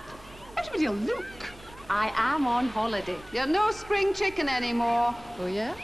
Everybody will look. I am on holiday. You're no spring chicken anymore. Oh, yeah?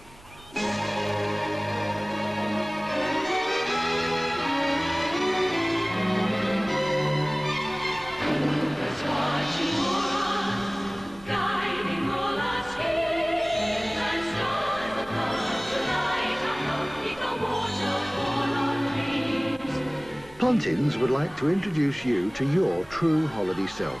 Pontins would like to introduce you to your true holiday self,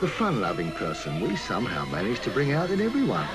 the fun-loving person we somehow manage to bring out in everyone.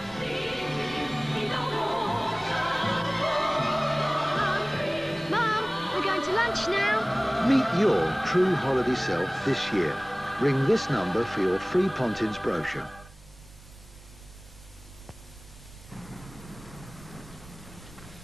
Mum, we're going to lunch now. Meet your true holiday self this year. Ring this number for your free Pontins brochure.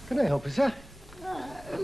Can I help you, sir?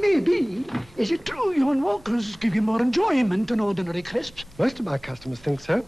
Maybe. Is it true yon walkers give you more enjoyment than ordinary crisps? Most of my customers think so.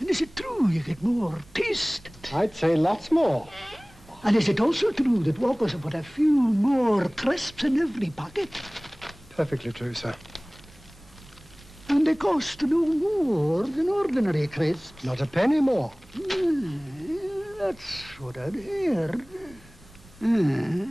And is it true you get more taste? I'd say lots more. And is it also true that walkers have put a few more crisps in every pocket? Perfectly true, sir. And they cost no more than ordinary crisps? Not a penny more. Hmm, that's what I'd heard. Uh,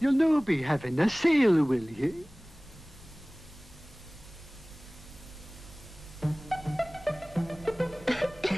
you'll no be having a sale, will you?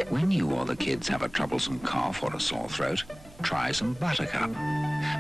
When you or the kids have a troublesome cough or a sore throat, try some Buttercup.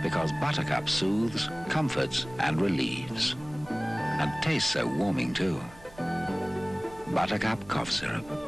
Because Buttercup soothes, comforts, and relieves. And tastes so warming, too. Buttercup cough syrup.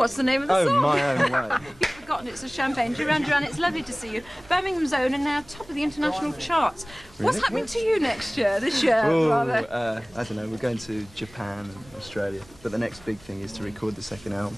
What's the name of the Oh, song? My Own Way. You've forgotten it's a champagne. Duran Duran, it's lovely to see you. Birmingham's own and now top of the international charts. What's happening to you next year, this year, Oh, rather? uh, I don't know. We're going to Japan and Australia, but the next big thing is to record the second album,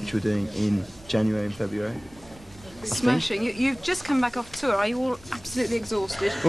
which we're doing in January and February. Smashing. You, you've just come back off tour. Are you all absolutely exhausted?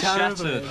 Shattered.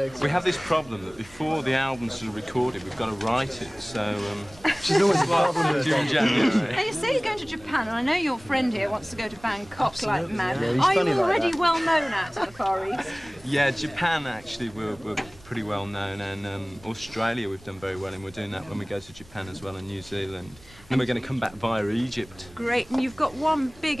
We have this problem that before the album's sort of recorded, we've got to write it. So um, She's always a well, problem with during that. January. Now, you say you're going to Japan, and I know your friend here wants to go to Bangkok like mad. yeah, he's Are you already that. well known out to the Far East? Yeah, Japan actually we're, we're pretty well known, and um, Australia we've done very well, and we're doing that when we go to Japan as well, and New Zealand. And we're going to come back via Egypt. Great, and you've got one big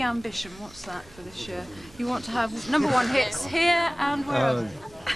ambition. What's that for this year? You want to have number one hits here and where? Oh,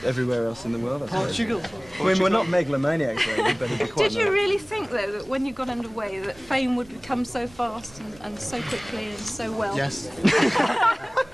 everywhere else in the world. I suppose. Portugal. I mean, we're not megalomaniacs, though. We better be quite Did you nice. really think, though, that when you got underway, that fame would come so fast and, and so quickly and so well? Yes.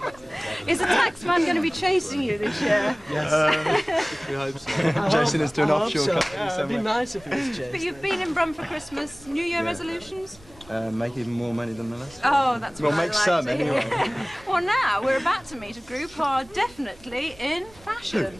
Is the taxman going to be chasing you this year? Yes. we hope so. Jason is doing I hope offshore so. company Yeah, it'd be nice if it was Jason. But you've been in Brum for Christmas. New Year Yeah. resolutions? Uh, make even more money than the last. Oh, that's Well, what I make like some to hear. anyway. well, now we're about to meet a group who are definitely in fashion.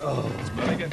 Oh, it's Mulligan.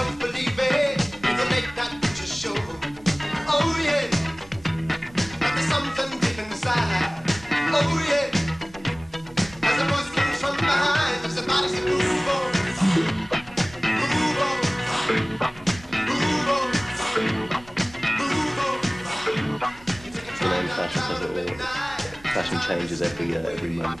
Fashion changes every uh, every month,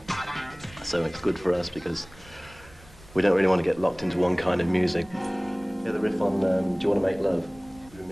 so it's good for us because we don't really want to get locked into one kind of music. Yeah, the riff on um, "Do You Want to Make Love."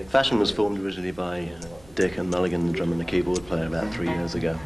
Fashion was formed originally by uh, Dick and Mulligan, the drummer and the keyboard player, about three years ago,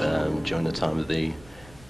um, during the time of the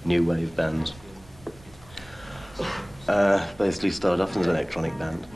new wave bands. Uh, basically started off as an electronic band,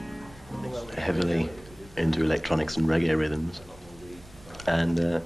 heavily into electronics and reggae rhythms. And uh,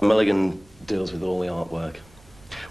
Mulligan deals with all the artwork.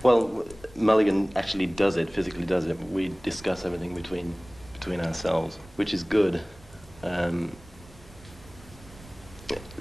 Well, Mulligan actually does it, physically does it. We discuss everything between between ourselves, which is good. Um,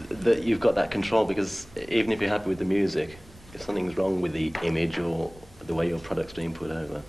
that you've got that control because even if you're happy with the music, if something's wrong with the image or the way your product's being put over,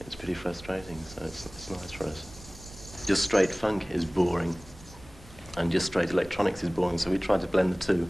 it's pretty frustrating. So it's, it's nice for us. Just straight funk is boring, and just straight electronics is boring. So we try to blend the two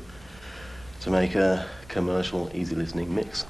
to make a commercial, easy listening mix.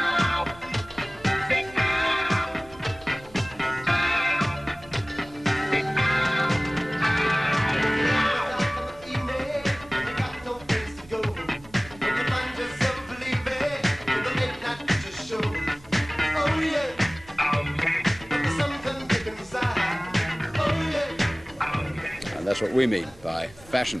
We mean by fashion.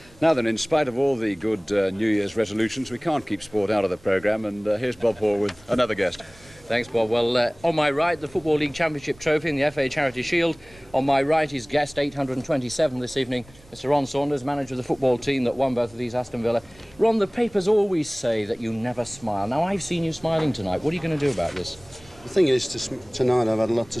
Now then, in spite of all the good uh, New Year's resolutions, we can't keep sport out of the programme, and uh, here's Bob Hall with another guest. Thanks, Bob. Well, uh, on my right, the Football League Championship Trophy and the FA Charity Shield. On my right is guest 827 this evening, Mr. Ron Saunders, manager of the football team that won both of these, Aston Villa. Ron, the papers always say that you never smile. Now, I've seen you smiling tonight. What are you going to do about this? The thing is, to, tonight I've had a lot to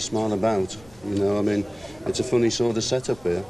smile about. You know, I mean, it's a funny sort of setup here.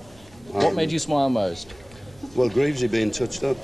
What Um, made you smile most? Well, Greavesy being touched up.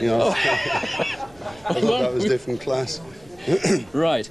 You know, I thought that was different class. right.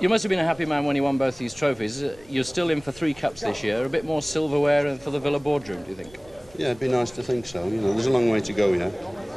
You must have been a happy man when you won both these trophies. Uh, You're still in for three cups this year. A bit more silverware for the Villa boardroom, do you think? Yeah, it'd be nice to think so. You know, there's a long way to go yet,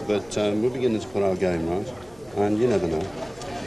but um, we're beginning to put our game right, and you never know.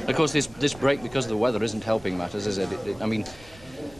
Of course, this, this break, because of the weather, isn't helping matters, is it? It- it- I mean,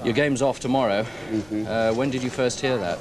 your game's off tomorrow. Uh, when did you first hear that?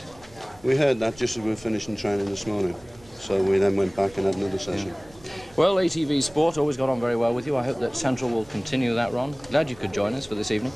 We heard that just as we were finishing training this morning, so we then went back and had another session. Well, ATV Sport always got on very well with you. I hope that Central will continue that, Ron. Glad you could join us for this evening.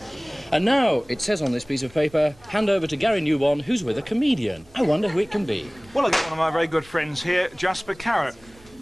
And now, it says on this piece of paper, hand over to Gary Newbon, who's with a comedian. I wonder who it can be. Well, I've got one of my very good friends here, Jasper Carrott.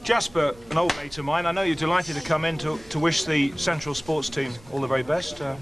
Jasper, an old mate of mine, I know you're delighted to come in to, to wish the Central Sports team all the very best. Uh,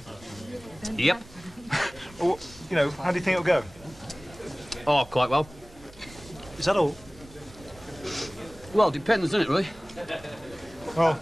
Yep. well, you know, how do you think it'll go? Oh, quite well. Is that all? Well, depends, doesn't it, really? Well,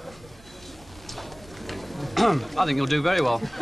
I think you'll do very well.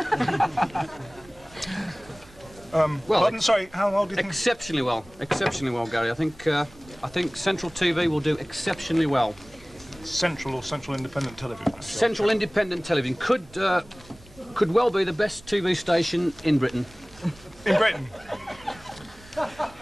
um, well, pardon, sorry, how well do you think? Exceptionally well. Exceptionally well, Gary. I think uh, I think Central TV will do exceptionally well. Central or Central Independent Television? Central Independent Television could uh, could well be the best TV station in Britain. In Britain?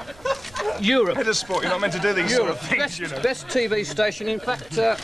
Europe. Head of sport, you're not meant to do these sort of Europe. things, best, you know. best TV station, in fact, uh,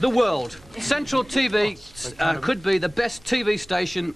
the world. Central TV uh, could be the best TV station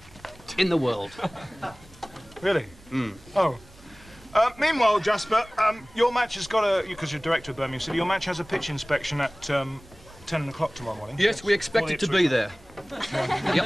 in the world. Really? Oh. Uh, meanwhile, Jasper, um, your match has got a, because you're director of Birmingham City, your match has a pitch inspection at um, 10 o'clock tomorrow morning. Yes, we expect it to be there. Yep.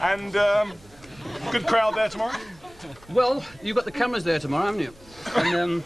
And um, good crowd there tomorrow? Well, you've got the cameras there tomorrow, haven't you? And um,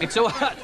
it's all right.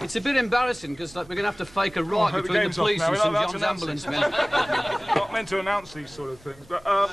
It's a bit embarrassing because like, we're going to have to fake a Oh, I right hope the between the police and We're some John's ambulance men. Not meant to announce these sort of things, but um,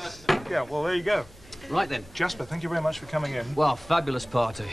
yeah, well, there you go. Right then. Jasper, thank you very much for coming in. Well, fabulous party.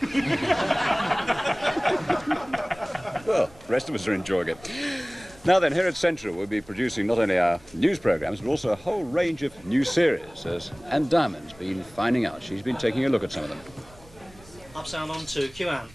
Well, the rest of us are enjoying it. Now then, here at Central, we'll be producing not only our news programmes, but also a whole range of new series, as Anne Diamond's been finding out. She's been taking a look at some of them. Up sound on to QAM.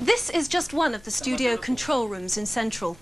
This is just one of the studio control rooms in Central.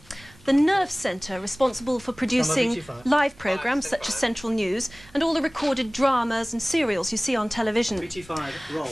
The Nerve Centre, responsible for producing live programmes such as Central News and all the recorded dramas and serials you see on television.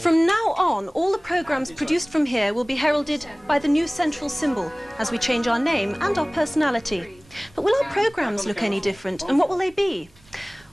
From now on, all the programmes produced from here will be heralded by the new Central symbol as we change our name and our personality. But will our programmes look any different and what will they be?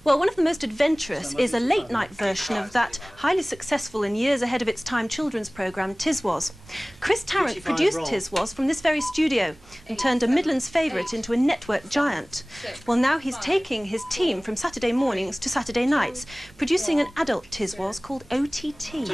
Well, one of the most adventurous is a late night version of that highly successful and years ahead of its time children's programme, Tiswas. Chris Tarrant produced roll. Tiswas from this very studio and turned a Midlands favourite into a network giant. Well, now he's taking his team from Saturday mornings to Saturday nights, producing an adult Tiswas called OTT.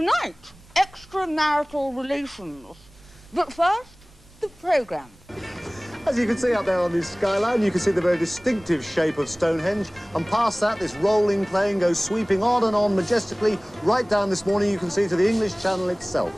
Tonight, extra extramarital relations. But first, the programme. As you can see up there on this skyline, you can see the very distinctive shape of Stonehenge. And past that, this rolling plain goes sweeping on and on majestically. Right down this morning, you can see to the English Channel itself.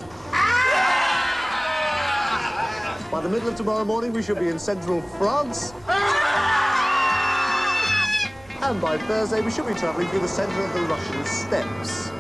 By the middle of tomorrow morning, we shall be in central France. And by Thursday, we should be travelling through the centre of the Russian steppes.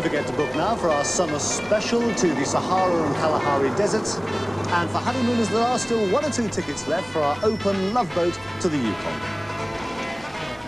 Don't forget to book now for our summer special to the Sahara and Kalahari deserts. And for honeymooners, there are still one or two tickets left for our open love boat to the Yukon.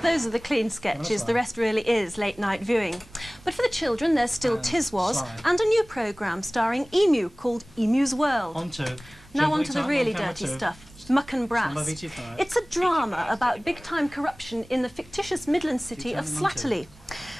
Those are the clean sketches. The rest really is late night viewing. But for the children, there's still uh, Tiswas sorry. and a new programme starring Emu called Emu's World. On to. Now on to the really dirty two. stuff. Muck and Brass. It's a drama about big-time corruption in the fictitious Midland city of Determined to. Slatterly.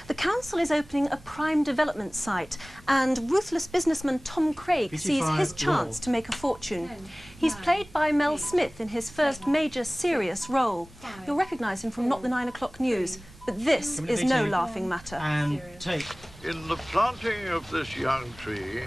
The council is opening a prime development site, and ruthless businessman Tom Craig sees his chance to make a fortune. He's played by Mel Smith in his first major serious role. You'll recognise him from Not the Nine O'Clock News, but this Give me the is no laughing matter. And take. In the planting of this young tree,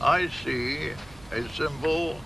I see a symbol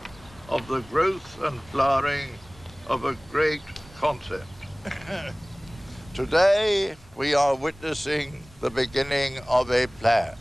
of the growth and flowering of a great concept. Today, we are witnessing the beginning of a plan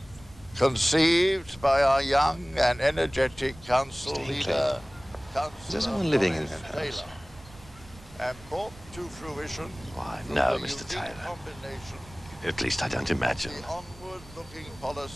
conceived by our young and energetic council leader, Is there someone living in that Taylor, house? and brought to fruition Why, no, Mr. Taylor. At least I don't imagine.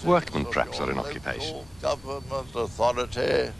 Workmen perhaps are in occupation. Government authority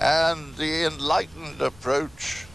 and the enlightened approach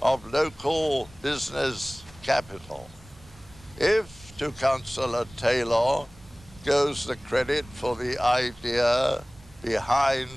of local business capital. If to Councillor Taylor goes the credit for the idea behind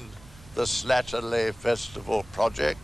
the Slatterley Festival project,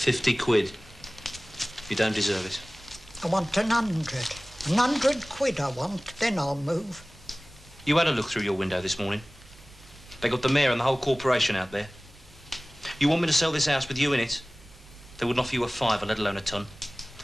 50 quid. You don't deserve it. I want an hundred. An hundred quid I want, then I'll move. You had a look through your window this morning. They got the mayor and the whole corporation out there. You want me to sell this house with you in it? They wouldn't offer you a fiver, let alone a ton.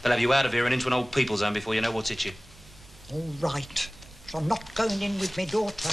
They'll have you out of here and into an old people's home before you know what's hit you. All right. So I'm not going in with my daughter.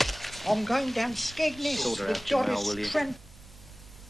I'm going down Skegness Sort her with out, Jamal, Doris will you? Trent.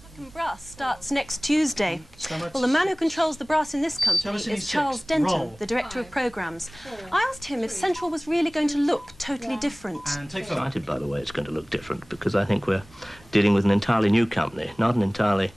Muck and Brass starts next Tuesday. Well, the man who controls the brass in this company is. Charles Denton, Roll. the director of programmes. I asked him if Central was really going to look totally different. And take five. excited by the way it's going to look different because I think we're dealing with an entirely new company, not an entirely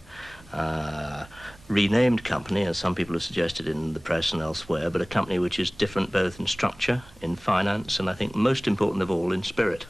uh, renamed company, as some people have suggested in the press and elsewhere, but a company which is different both in structure, in finance, and I think most important of all, in spirit.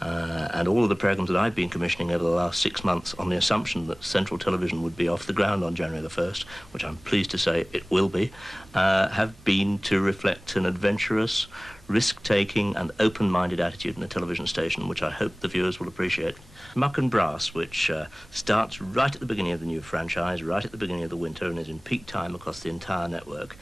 Uh, and all of the programs that I've been commissioning over the last six months on the assumption that Central Television would be off the ground on January the 1st, which I'm pleased to say it will be, uh, have been to reflect an adventurous, risk-taking and open-minded attitude in a television station, which I hope the viewers will appreciate. Muck and Brass, which uh, starts right at the beginning of the new franchise, right at the beginning of the winter, and is in peak time across the entire network,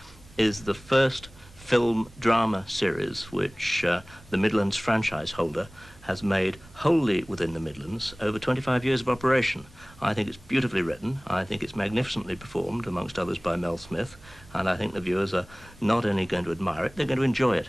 is the first film drama series which uh, the Midlands franchise holder has made wholly within the Midlands over 25 years of operation. I think it's beautifully written. I think it's magnificently performed, amongst others by Mel Smith, and I think the viewers are not only going to admire it, they're going to enjoy it.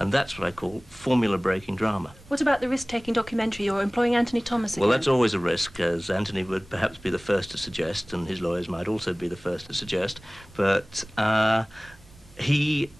And that's what I call formula-breaking drama. What about the risk-taking documentary? You're employing Anthony Thomas again. Well, that's always a risk, as Anthony would perhaps be the first to suggest, and his lawyers might also be the first to suggest. But uh, he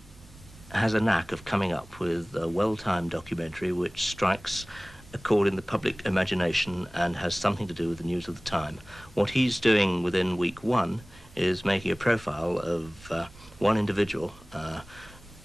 has a knack of coming up with a well-timed documentary which strikes a chord in the public imagination and has something to do with the news of the time. What he's doing within week one is making a profile of uh, one individual, uh,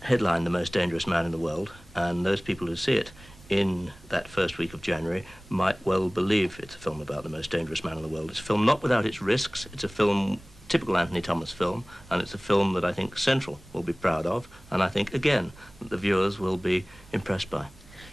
headline the most dangerous man in the world, and those people who see it in that first week of January might well believe it's a film about the most dangerous man in the world. It's a film not without its risks. It's a film, typical Anthony Thomas film, and it's a film that I think Central will be proud of, and I think, again, that the viewers will be impressed by.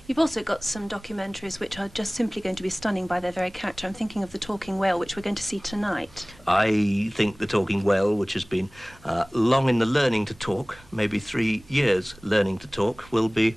You've also got some documentaries which are just simply going to be stunning by their very character. I'm thinking of The Talking Whale, which we're going to see tonight. I think The Talking Whale, which has been uh, long in the learning to talk, maybe three years learning to talk, will be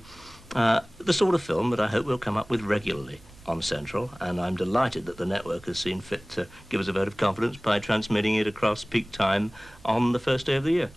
uh, the sort of film that I hope we'll come up with regularly on Central, and I'm delighted that the network has seen fit to give us a vote of confidence by transmitting it across peak time on the first day of the year.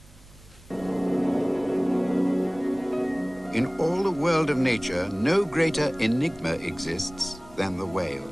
In all the world of nature, no greater enigma exists than the whale.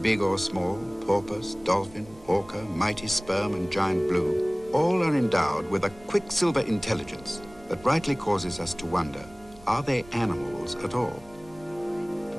Big or small, porpoise, dolphin, orca, mighty sperm, and giant blue, all are endowed with a quicksilver intelligence that rightly causes us to wonder, are they animals at all?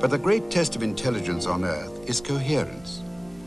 But the great test of intelligence on Earth is coherence.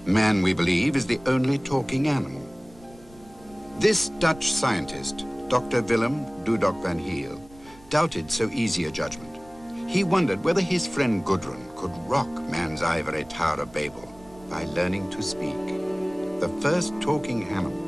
Man, we believe, is the only talking animal. This Dutch scientist, Dr. Willem Dudok van Heel, doubted so easy a judgment. He wondered whether his friend Gudrun could rock man's ivory tower of Babel by learning to speak. The first talking animal.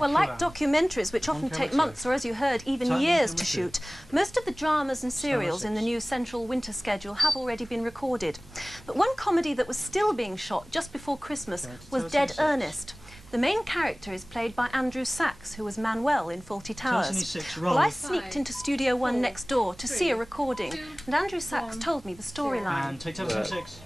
Well, like documentaries, which often take months or, as you heard, even years to shoot, most of the dramas and serials in the new Central Winter schedule have already been recorded. But one comedy that was still being shot just before Christmas was Dead Earnest. The main character is played by Andrew Sachs, who was Manuel in Fawlty Towers. 76, Well, I sneaked into Studio One next door to see a recording, and Andrew Sachs told me the storyline. And take 76.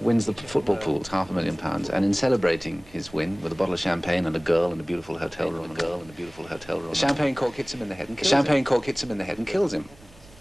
wins the football pools half a million pounds, and in celebrating his win with a bottle of champagne and a girl in a beautiful hotel room, a girl in a beautiful hotel room, the champagne cork hits him in the head and kills champagne him. cork hits him in the head and kills him,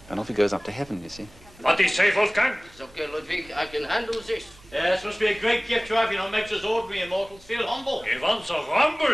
and off he goes up to heaven. You see. What do you say, Wolfgang? It's okay, Ludwig. I can handle this. Yes, must be a great gift to have, you know, makes us ordinary immortals feel humble. He wants a rumble.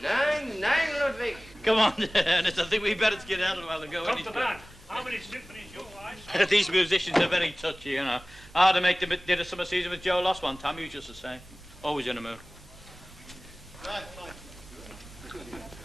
Nine, nine, Ludwig. Come on, Ernest, I think we better get out of while the go Come any to further. that. How many symphonies you write? These musicians are very touchy, you know. I had to make them did a summer season with Joe Loss one time. He was just the same. Always in a mood.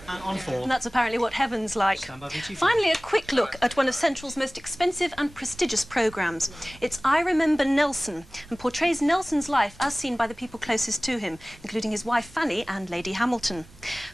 And on four. And that's apparently what heaven's like. Stand by VT4. Finally, a quick look at one of Central's most expensive and prestigious programmes. It's I Remember Nelson and portrays Nelson's life as seen by the people closest to him, including his wife Fanny and Lady Hamilton.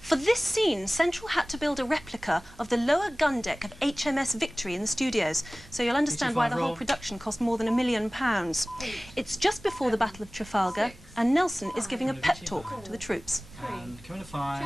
For this scene, Central had to build a replica of the lower gun deck of HMS Victory in the studios, so you'll understand why the whole production cost more than a million pounds. It's just before the Battle of Trafalgar, and Nelson is giving a pep talk to the troops. And coming to five.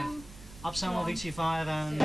Up sound on VT5 and.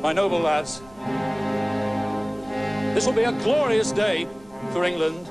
My noble lads, this will be a glorious day for England.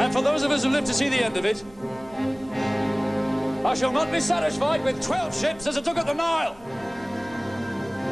And for those of us who live to see the end of it, I shall not be satisfied with 12 ships as I took at the Nile.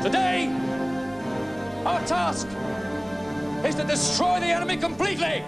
Today, our task is to destroy the enemy completely.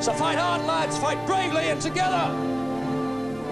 So fight hard, lads, fight bravely, and together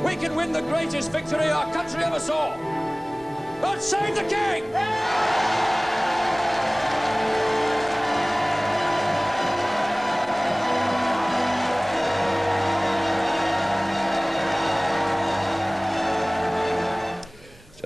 we can win the greatest victory our country ever saw. God save the King!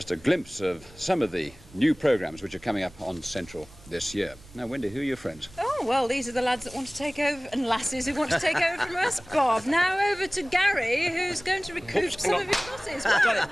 Just a glimpse of some of the new programmes which are coming up on Central this year. Now, Wendy, who are your friends? Oh, well, these are the lads that want to take over, and lasses who want to take over from us, Bob. Now over to Gary, who's going to recoup some of his losses. Well,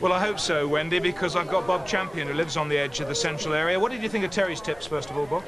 Well, I hope so, Wendy, because I've got Bob Champion who lives on the edge of the central area. What did you think of Terry's tips, first of all, Bob?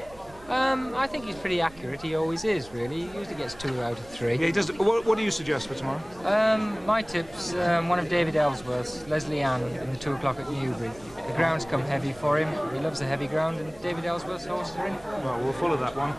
Um, I think he's pretty accurate. He always is, really. He usually gets two out of three. Yeah, he does. What, what do you suggest for tomorrow? Um, my tips, um, one of David Elsworth's, Leslie Ann, in the two o'clock at Newbury. The ground's come heavy for him. He loves the heavy ground, and David Elsworth's horses are in form. Well, we'll follow that one.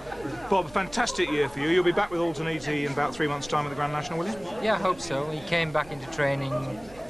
Bob, fantastic year for you. You'll be back with Aldaniti in about three months' time at the Grand National, will you? Yeah, I hope so. He came back into training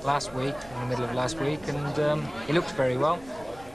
last week, in the middle of last week, and um, he looked very well.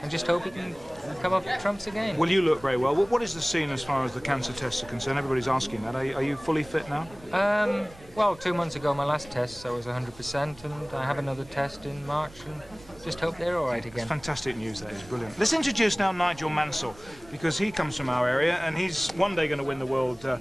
I just hope he can come up trumps again. Well, you look very well. What, what is the scene as far as the cancer tests are concerned? Everybody's asking that. Are, you- are you fully fit now? Um, well, two months ago, my last test, I was 100%, and I have another test in March, and just hope they're all right It's again. fantastic news, that is brilliant. Let's introduce now Nigel Mansell, because he comes from our area and he's one day going to win the World uh,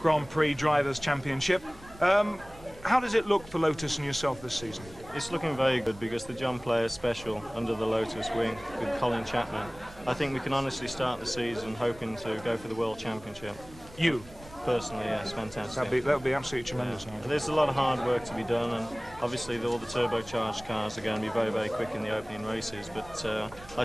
Grand Prix Drivers' Championship. Um, how does it look for Lotus and yourself this season? It's looking very good because the John Player Special under the Lotus wing with Colin Chapman. I think we can honestly start the season hoping to go for the World Championship. You? Personally, yes, fantastic. That'd be, that would be absolutely tremendous. Nigel. There's a lot of hard work to be done, and obviously the, all the turbocharged cars are going to be very, very quick in the opening races. But uh, I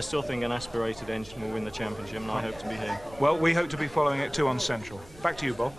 still think an aspirated engine will win the championship, and I hope to be here. Well, we hope to be following it too on Central. Back to you, Bob.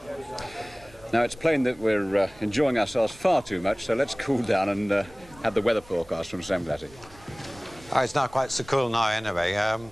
Now, it's plain that we're uh, enjoying ourselves far too much, so let's cool down and uh, have the weather forecast from Sam Glatty. Oh, it's not quite so cool now anyway. Um,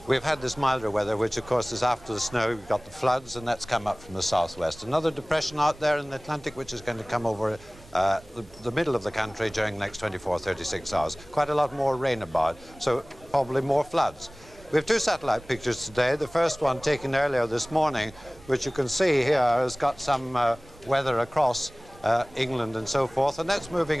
we've had this milder weather, which of course is after the snow, we've got the floods, and that's come up from the southwest. Another depression out there in the Atlantic, which is going to come over uh, the, the, middle of the country during the next 24, 36 hours. Quite a lot more rain about, so probably more floods. We have two satellite pictures today. The first one taken earlier this morning, which you can see here has got some uh, weather across uh, England and so forth, and that's moving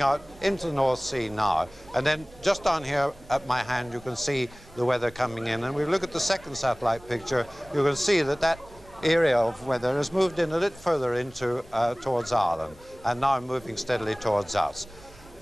out into the North Sea now. And then just down here at my hand, you can see the weather coming in. And we look at the second satellite picture, you can see that that area of weather has moved in a little further into uh, towards Ireland and now moving steadily towards us.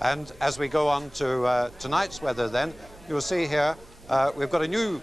And as we go on to uh, tonight's weather then, you'll see here uh, we've got a new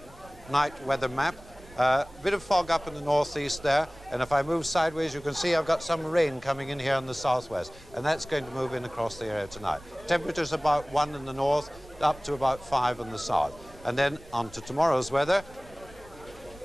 night weather map. A uh, bit of fog up in the northeast there, and if I move sideways, you can see I've got some rain coming in here in the southwest, and that's going to move in across the area tonight. Temperatures about one in the north, up to about five in the south. And then on to tomorrow's weather.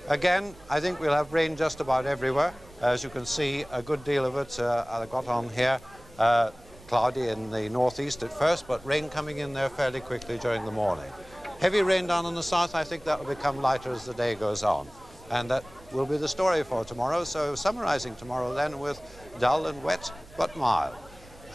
Again, I think we'll have rain just about everywhere. As you can see, a good deal of it uh, I got on here. Uh, cloudy in the northeast at first, but rain coming in there fairly quickly during the morning. Heavy rain down in the south, I think that will become lighter as the day goes on. And that will be the story for tomorrow. So summarizing tomorrow then with dull and wet, but mild.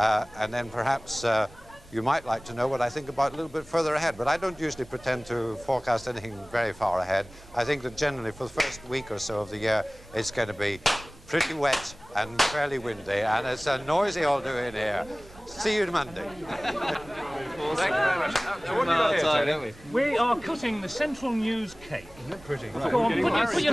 Uh, and then perhaps uh, you might like to know what I think about a little bit further ahead, but I don't usually pretend to forecast anything very far ahead. I think that generally for the first week or so of the year, it's going to be pretty wet and fairly windy, and it's a noisy old doing here. See you Monday. Thank you very much. what have you got here, We are cutting the Central News cake. Isn't it pretty? Right. Go on, put, your, put your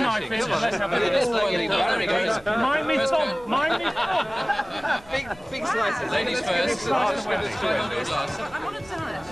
knife in let's have a look. Mind me, Tom. Mind me, Tom. big, big slices. Ladies first. I'm on a diet.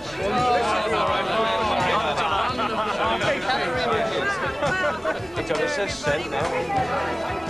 It says scent now.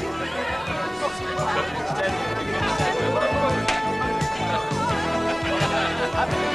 Aduh!